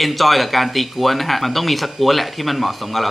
เอนจอยกับการตีกวนนะฮะ มันต้องมีสักกวนแหละที่มันเหมาะสมกับเรา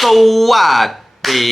สวัสดี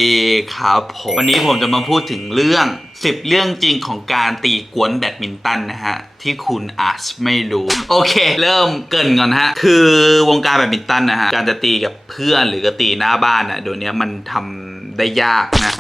ครับผม วันนี้ผมจะมาพูดถึงเรื่อง 10 เรื่องจริงของการตีกวนแบดมินตันนะฮะ ที่คุณอาจไม่รู้ โอเค เริ่มเกินก่อนนะฮะ คือวงการแบดมินตันนะฮะ การจะตีกับเพื่อนหรือก็ตีหน้าบ้านอะเดี๋ยวนี้มันทำได้ยากนะ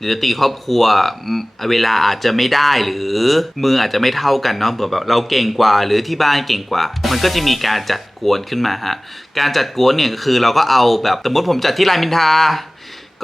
หรือตีครอบครัวเวลาอาจจะไม่ได้หรือมืออาจจะไม่เท่ากันเนาะเผื่อแบบเราเก่งกว่าหรือที่บ้านเก่งกว่า มันก็จะมีการจัดกวนขึ้นมาฮะการจัดกวนเนี่ยก็คือเราก็เอาแบบสมมติผมจัดที่รามอินทา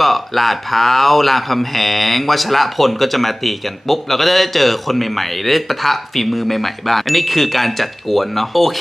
ก็ลาดพร้าวรามคำแหงวัชระพลก็จะมาตีกันปุ๊บเราก็จะได้เจอคนใหม่ๆ ได้ปะทะฝีมือใหม่ๆบ้างอันนี้คือการจัดกวนเนาะโอเค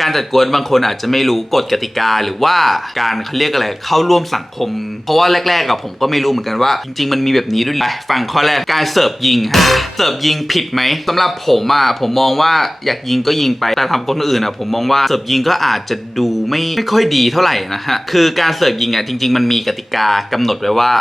การจัดกวนบางคนอาจจะไม่รู้กฎกติกาหรือว่าการเขาเรียกอะไรเข้าร่วมสังคม เพราะว่าแรกๆกับผมก็ไม่รู้เหมือนกันว่า จริง ๆ มันมีแบบนี้ด้วยไปฟังข้อแรกการเสิร์ฟยิงฮะเสิร์ฟยิงผิดไหมสำหรับผมอะผมมองว่าอยากยิงก็ยิงไปแต่ทำคนอื่นอะผมมองว่าเสิร์ฟยิงก็อาจจะดูไม่ไม่ค่อยดีเท่าไหร่นะฮะคือการเสิร์ฟยิงอะจริง ๆ มันมีกติกากำหนดไว้ว่า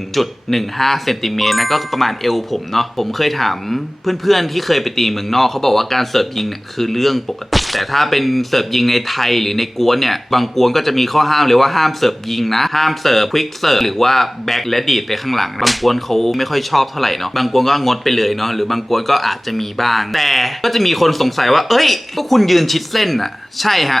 1.15เซนติเมตรนะก็ประมาณเอวผมเนาะผมเคยถามเพื่อนๆที่เคยไปตีเมืองนอกเขาบอกว่าการเสิร์ฟยิงเนี่ยคือเรื่องปกติแต่ถ้าเป็นเสิร์ฟยิงในไทยหรือในกวนเนี่ยบางกวนก็จะมีข้อห้ามเลยว่าห้ามเสิร์ฟยิงนะ ห้ามเสิร์ฟควิกเสิร์ฟหรือว่าแบ็คและดีดไปข้างหลัง บางกวนเขาไม่ค่อยชอบเท่าไหร่เนาะบางกวนก็งดไปเลยเนาะหรือบางกวนก็อาจจะมีบ้าง แต่ก็จะมีคนสงสัยว่า เอ้ยก็คุณยืนชิดเส้นอะใช่ฮะ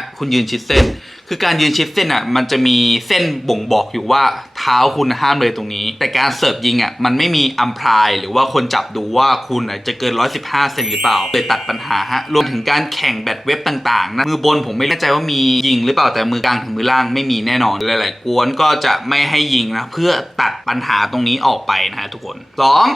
คุณยืนชิดเส้น คือการยืนชิดเส้นอะมันจะมีเส้นบ่งบอกอยู่ว่าเท้าคุณห้ามเลยตรงนี้ แต่การเสิร์ฟยิงอะมันไม่มีอัมพรายหรือว่าคนจับดูว่าคุณอะจะเกิน 115 เซนหรือเปล่าเลยตัดปัญหาฮะรวมถึงการแข่งแบดเว็บต่างๆนะมือบนผมไม่แน่ใจว่ามียิงหรือเปล่าแต่มือกลางถึงมือล่างไม่มีแน่นอนหลายๆกวนก็จะไม่ให้ยิงนะเพื่อตัดปัญหาตรงนี้ออกไปนะฮะทุกคนสอง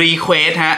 รีเควสฮะ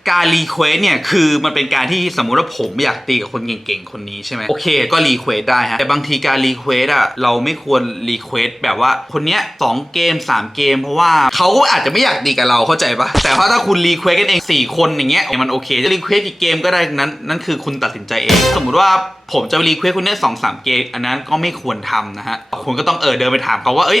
การรีเควสเนี่ยคือมันเป็นการที่สมมุติว่าผมอยากตีกับคนเก่งๆ คนนี้ใช่ไหมโอเคก็รีเควสได้ฮะแต่บางทีการรีเควสอะเราไม่ควรรีเควสแบบว่าคนเนี้ยสองเกม 3 เกม เพราะว่าเขาก็อาจจะไม่อยากตีกับเราเข้าใจปะแต่ว่าถ้าคุณรีเควสกันเอง 4 คนอย่างเงี้ยมันโอเคจะรีเควสกี่เกมก็ได้นั้นนั่นคือคุณตัดสินใจเอง สมมุติว่าผมจะรีเควสคุณเนี่ยสองสามเกม อันนั้นก็ไม่ควรทำนะฮะคุณก็ต้องเออเดินไปถามเขาว่าเอ้ย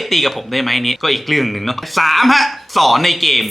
ตีกับผมได้ไหมนี้ก็อีกเรื่องหนึ่งเนาะสามฮะสอนในเกม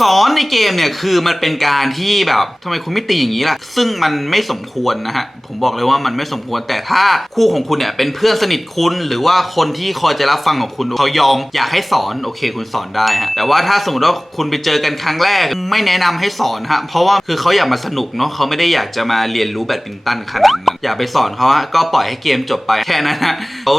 สอนในเกมเนี่ยคือมันเป็นการที่แบบทำไมคุณไม่ตีอย่างนี้ล่ะ ซึ่งมันไม่สมควรนะฮะ ผมบอกเลยว่ามันไม่สมควร แต่ถ้าคู่ของคุณเนี่ยเป็นเพื่อนสนิทคุณ หรือว่าคนที่คอยจะรับฟังของคุณเขายอมอยากให้สอนโอเคคุณสอนได้ฮะ แต่ว่าถ้าสมมติว่าคุณไปเจอกันครั้งแรก ไม่แนะนำให้สอนฮะ เพราะว่าคือเขาอยากมาสนุกเนาะเขาไม่ได้อยากจะมาเรียนรู้แบดมินตันขนาดนั้น อย่าไปสอนเขาฮะ ก็ปล่อยให้เกมจบไปแค่นั้นฮะเขา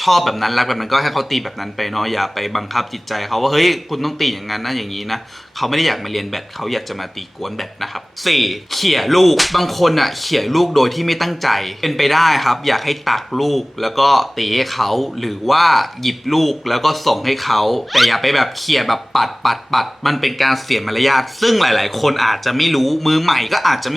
ชอบแบบนั้นรักแบบนั้นก็ให้เขาตีแบบนั้นไปเนาะ อย่าไปบังคับจิตใจเขาว่าเฮ้ยคุณต้องตีอย่างนั้นนะอย่างนี้นะเขาไม่ได้อยากมาเรียนแบดเขาอยากจะมาตีกวนแบดนะครับสี่เขี่ยลูกบางคนอะเขี่ยลูกโดยที่ไม่ตั้งใจเป็นไปได้ครับ อยากให้ตักลูกแล้วก็ตีให้เขาหรือว่าหยิบลูกแล้วก็ส่งให้เขา แต่อย่าไปแบบเขี่ยแบบปัดปัดปัดมันเป็นการเสียมารยาทซึ่งหลาย ๆ คนอาจจะไม่รู้มือใหม่ก็อาจจะไ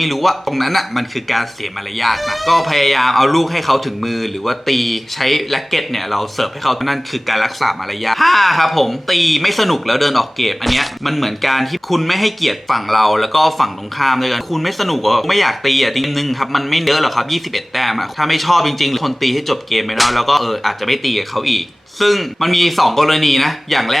ม่รู้ว่าตรงนั้นอะมันคือการเสียมารยาทนะก็พยายามเอาลูกให้เขาถึงมือหรือว่าตีใช้แร็กเก็ตเนี่ยเราเสิร์ฟให้เขานั่นคือการรักษามารยาทห้าครับผมตีไม่สนุกแล้วเดินออกเกมอันเนี้ยมันเหมือนการที่คุณไม่ให้เกียรติฝั่งเราแล้วก็ฝั่งตรงข้ามด้วยกันคุณไม่สนุกเหรอไม่อยากตีอะจริงนึงครับมันไม่เยอะหรอกครับ 21 แต้มอะถ้าไม่ชอบจริงๆคนตีให้จบเกมไปแล้วแล้วก็เอออาจจะไม่ตีกับเขาอีก ซึ่งมันมี 2 กรณีนะ อย่างแร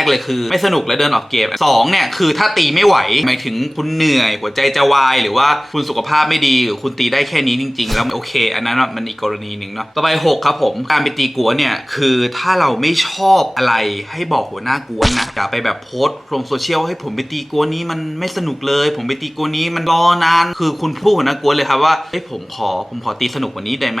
กเลยคือ ไม่สนุกและเดินออกเกมสองเนี่ยคือถ้าตีไม่ไหวหมายถึงคุณเหนื่อย หัวใจจะวาย หรือว่าคุณสุขภาพไม่ดีหรือคุณตีได้แค่นี้จริง ๆ แล้วโอเค อันนั้นมันอีกกรณีหนึ่งเนาะต่อไป 6 ครับผมการไปตีกวนเนี่ยคือถ้าเราไม่ชอบอะไรให้บอกหัวหน้ากวนนะอย่าไปแบบโพสต์ลงโซเชียลให้ผมไปตีกวนนี้มันไม่สนุกเลย ผมไปตีกวนนี้มันรอนานคือคุณพูดหัวหน้ากวนเลยครับว่าเฮ้ยผมขอผมขอตีสนุกกว่านี้ได้ไหม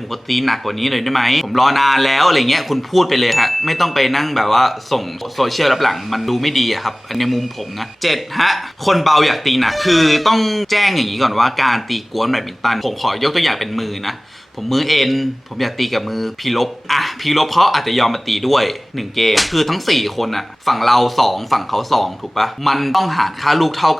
ผมก็ตีหนักกว่านี้เลยได้ไหมผมรอนานแล้วอะไรเงี้ยคุณพูดไปเลยฮะไไม่ต้องไปนั่งแบบว่าส่งโซเชียลรับหลังมันดูไม่ดีอะครับอันในมุมผมนะเจ็ดฮะคนเบาอยากตีหนักคือต้องแจ้งอย่างนี้ก่อนว่าการตีกวนแบดมินตันผมขอยกตัวอย่างเป็นมือนะ ผมมือเอ็น ผมอยากตีกับมือพีลบอะพีลบเขาอาจจะยอมมาตีด้วย 1 เกม คือทั้ง 4 คนอะฝั่งเรา 2 ฝั่งเขา 2 ถูกปะมันต้องหารค่าลูกเท่า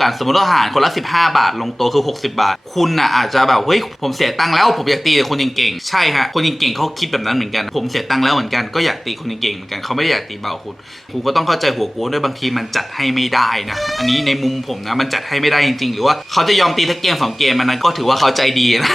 กัน สมมติว่าหารคนละ 15 บาท ลงตัวคือ 60 บาท คุณอะอาจจะแบบ เฮ้ย ผมเสียตังค์แล้ว ผมอยากตีกับคนเก่งๆใช่ฮะ คนเก่งๆเขาคิดแบบนั้นเหมือนกัน ผมเสียตังค์แล้วเหมือนกัน ก็อยากตีคนเก่งๆเหมือนกัน เขาไม่ได้อยากตีเบาคุณ คุณก็ต้องเข้าใจหัวโกนด้วยบางทีมันจัดให้ไม่ได้นะ อันนี้ในมุมผมนะ มันจัดให้ไม่ได้จริงๆ หรือว่าเขาจะยอมตีทักเกมสองเกมมันนั้นก็ถือว่าเขาใจดีนะ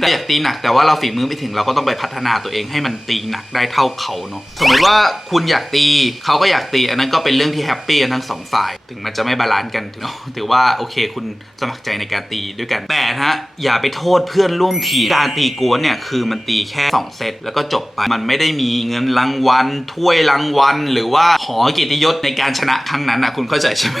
แต่อยากตีหนักแต่ว่าเราเราฝีมือไม่ถึงเราก็ต้องไปพัฒนาตัวเองให้มันตีหนักได้เท่าเขาเนาะสมมติว่าคุณอยากตีเขาก็อยากตี อันนั้นก็เป็นเรื่องที่แฮปปี้กันทั้งสองฝ่าย ถึงมันจะไม่บาลานซ์กันเนาะถือว่าโอเค คุณสมัครใจในการตีด้วยกันแต่นะฮะอย่าไปโทษเพื่อนร่วมทีมการตีกวนเนี่ยคือมันตีแค่สองเซตแล้วก็จบไปมันไม่ได้มีเงินรางวัลถ้วยรางวัลหรือว่าหอเกียรติยศในการชนะครั้งนั้นอะคุณเข้าใจใช่ไหม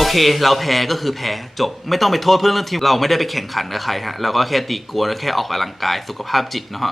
โอเค เราแพ้ก็คือแพ้จบ ไม่ต้องไปโทษเพื่อนร่วมทีมเราไม่ได้ไปแข่งขันกับใครฮะเราก็แค่ตีกลัวแล้วแค่ออกกำลังกายสุขภาพจิตเนาะ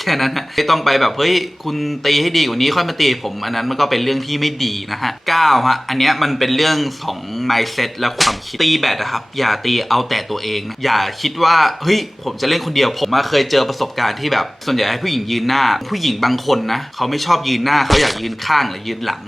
แค่นั้นฮะไม่ต้องไปแบบเฮ้ยคุณตีให้ดีกว่านี้ค่อยมาตีผมอันนั้นมันก็เป็นเรื่องที่ไม่ดีนะฮะเก้าฮะอันเนี้ยมันเป็นเรื่องของ mindset และความคิดตีแบดอะครับอย่าตีเอาแต่ตัวเองนะอย่าคิดว่าเฮ้ยผมจะเล่นคนเดียวผมมาเคยเจอประสบการณ์ที่แบบส่วนใหญ่ให้ผู้หญิงยืนหน้า ผู้หญิงบางคนนะเขาไม่ชอบยืนหน้าเขาอยากยืนข้างหรือยืนหลัง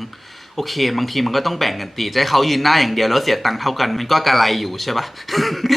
โอเค บางทีมันก็ต้องแบ่งกันตีจะให้เขายืนหน้าอย่างเดียวแล้วเสียตังค์เท่ากัน มันก็กระไรอยู่ใช่ปะ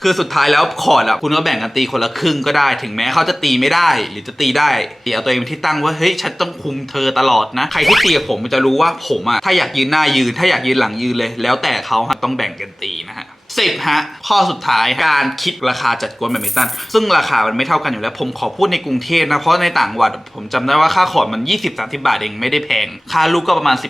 คือสุดท้ายแล้วคอร์ดอะคุณก็แบ่งกันตีคนละครึ่งก็ได้ ถึงแม้เขาจะตีไม่ได้ หรือจะตีได้ตีเอาตัวเองเป็นที่ตั้งว่าเฮ้ยฉันต้องคุมเธอตลอดนะ ใครที่ตีกับผมจะรู้ว่าผมอะถ้าอยากยืนหน้ายืน ถ้าอยากยืนหลังยืนเลย แล้วแต่เขาฮะต้องแบ่งกันตีนะฮะ สิบฮะ ข้อสุดท้ายการคิดราคาจัดกวนแบดมินตัน ซึ่งราคามันไม่เท่ากันอยู่แล้ว ผมขอพูดในกรุงเทพนะ เพราะในต่างจังหวัด ผมจำได้ว่าค่าคอดมัน 20-30 บาทเองไม่ได้แพง ค่าลูกก็ประมาณ 15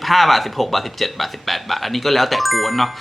บาท 16 บาท 17 บาท 18 บาท อันนี้ก็แล้วแต่กวนเนาะ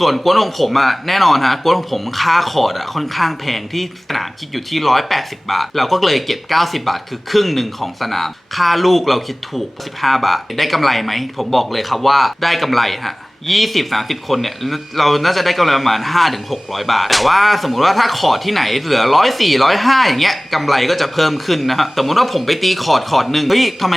ส่วนกวนของผมอะแน่นอนฮะกวนของผมค่าคอร์ดอะค่อนข้างแพงที่สนามคิดอยู่ที่ 180 บาท เราก็เลยเก็บ 90 บาท คือครึ่งหนึ่งของสนาม ค่าลูกเราคิดถูก 15 บาท ได้กำไรไหม ผมบอกเลยครับว่าได้กำไรฮะ 20 30คนเนี่ย เราน่าจะได้กำไรประมาณ5ถึง600บาท แต่ว่าสมมุติว่าถ้าคอร์ดที่ไหนเหลือ104 105อยห้าอย่างเงี้ยกำไรก็จะเพิ่มขึ้นนะฮะสมมติว่าผมไปตีคอร์ดคอร์ดหนึ่งเฮ้ยทำไม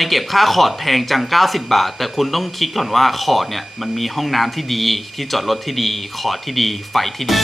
เก็บค่าคอร์ดแพงจัง 90 บาท แต่คุณต้องคิดก่อนว่าคอร์ดเนี่ยมันมีห้องน้ำที่ดีที่จอดรถที่ดีคอร์ดที่ดีไฟที่ดี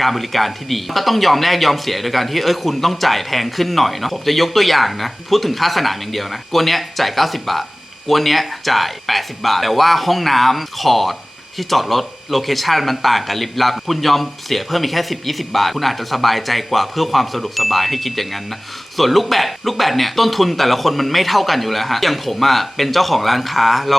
การบริการที่ดี ก็ต้องยอมแลกยอมเสียโดยการที่เอ้ยคุณต้องจ่ายแพงขึ้นหน่อยเนาะผมจะยกตัวอย่างนะ พูดถึงค่าสนามอย่างเดียวนะกวนเนี้ยจ่าย 90 บาทกวนเนี้ยจ่าย 80 บาท แต่ว่าห้องน้ำคอร์ด ที่จอดรถโลเคชันมันต่างกันลิบลับ คุณยอมเสียเพิ่มอีกแค่10 20 บาท คุณอาจจะสบายใจกว่าเพื่อความสะดวกสบายให้คิดอย่างนั้นนะส่วนลูกแบดลูกแบดเนี่ยต้นทุนแต่ละคนมันไม่เท่ากันอยู่แล้วฮะอย่างผมอะเป็นเจ้าของร้านค้า เรา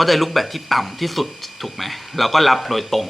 ก็จะลูกแบดที่ต่ำที่สุดถูกไหมเราก็รับโดยตรง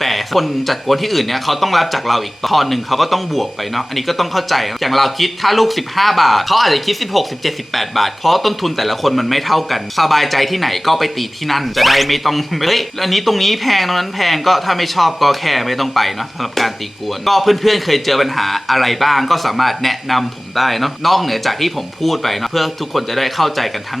แต่คนจัดกวนที่อื่นเนี่ยเขาต้องรับจากเราอีกตอนหนึ่งเขาก็ต้องบวกไปเนาะอันนี้ก็ต้องเข้าใจ อย่างเราคิดค่าลูก 15 บาทเขาอาจจะคิด 16 17 18 บาท เพราะต้นทุนแต่ละคนมันไม่เท่ากัน สบายใจที่ไหนก็ไปตีที่นั่น จะได้ไม่ต้องเฮ้ยอันนี้ตรงนี้แพงตรงนั้นแพงก็ถ้าไม่ชอบก็แค่ไม่ต้องไปเนาะสำหรับการตีกวน ก็เพื่อนๆเคยเจอปัญหาอะไรบ้างก็สามารถแนะนำผมได้เนาะนอกเหนือจากที่ผมพูดไปเนาะเพื่อทุกคนจะได้เข้าใจกันทั้ง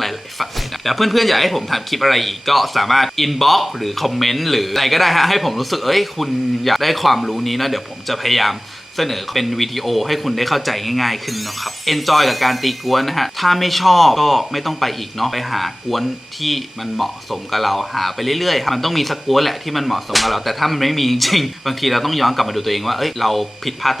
หลายๆฝ่ายนะแล้วเพื่อนๆอยากให้ผมทำคลิปอะไรอีกก็สามารถ inbox หรือคอมเมนต์หรืออะไรก็ได้ฮะให้ผมรู้สึกเอ้ยคุณอยากได้ความรู้นี้นะเดี๋ยวผมจะพยายาม เสนอเป็นวิดีโอให้คุณได้เข้าใจง่ายๆขึ้นนะครับ enjoy กับการตีกวนนะฮะ ถ้าไม่ชอบก็ไม่ต้องไปอีกเนาะ ไปหากวนที่มันเหมาะสมกับเราหาไปเรื่อยๆครับมันต้องมีสักกวนแหละที่มันเหมาะสมกับเรา แต่ถ้ามันไม่มีจริงๆ บางทีเราต้องย้อนกลับมาดูตัวเองว่า เอ้ย เราผิดพลาดต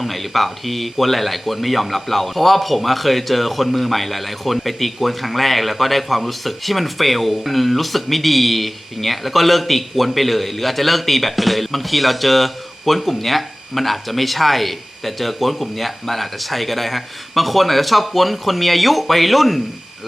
รงไหนหรือเปล่าที่กวนหลาย ๆ กวนไม่ยอมรับเรา เพราะว่าผมเคยเจอคนมือใหม่หลาย ๆ คนไปตีกวนครั้งแรก แล้วก็ได้ความรู้สึกที่มันเฟล มันรู้สึกไม่ดีอย่างเงี้ย แล้วก็เลิกตีกวนไปเลย หรืออาจจะเลิกตีแบบไปเลย บางทีเราเจอกวนกลุ่มเนี้ย มันอาจจะไม่ใช่ แต่เจอกวนกลุ่มนี้มันอาจจะใช่ก็ได้ฮะบางคนอาจจะชอบกวนคนมีอายุวัยรุ่น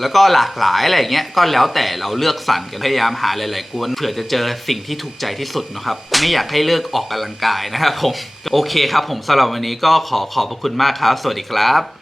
แล้วก็หลากหลายอะไรอย่างเงี้ยก็แล้วแต่เราเลือกสรรกันพยายามหาหลายๆกวนเผื่อจะเจอสิ่งที่ถูกใจที่สุดนะครับไม่อยากให้เลือกออกกำลังกายนะครับผมโอเคครับผมสำหรับวันนี้ก็ขอขอบพระคุณมากครับ สวัสดีครับ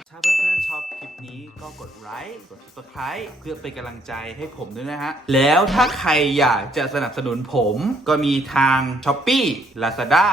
subscribe เพื่อเป็นกำลังใจให้ผมด้วยนะฮะ แล้วถ้าใครอยากจะสนับสนุนผมก็มีทาง s h อ p e e Lazada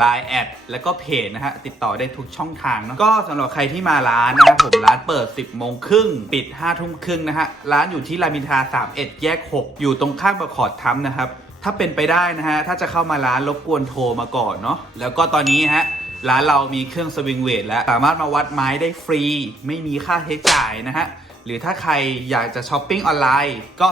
Line แอดและก็เพจนะฮะ ติดต่อได้ทุกช่องทางเนอะก็สำหรับใครที่มาร้านนะครับผมร้านเปิด 10โมงครึ่งปิด5ทุ่มครึ่งนะฮะ ร้านอยู่ที่รามอินทรา31 แยก 6 อยู่ตรงข้างประคอร์ดทัมนะครับถ้าเป็นไปได้นะฮะ ถ้าจะเข้ามาร้านรบกวนโทรมาก่อนเนาะ แล้วก็ตอนนี้ฮะ ร้านเรามีเครื่องสวิงเวทแล้ว สามารถมาวัดไม้ได้ฟรี ไม่มีค่าใช้จ่ายนะฮะ หรือถ้าใครอยากจะช้อปปิ้งออนไลน์ ก็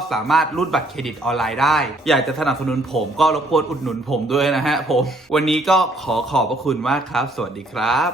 สามารถรูดบัตรเครดิตออนไลน์ได้ อยากจะสนับสนุนผมก็รบกวนอุดหนุนผมด้วยนะฮะผม วันนี้ก็ขอขอบพระคุณมากครับ สวัสดีครับ